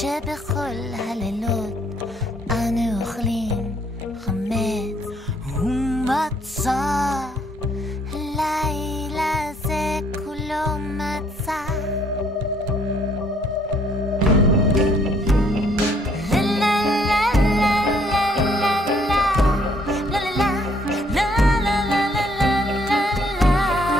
שבכל הלילות אנו אוכלים חמץ. ומצה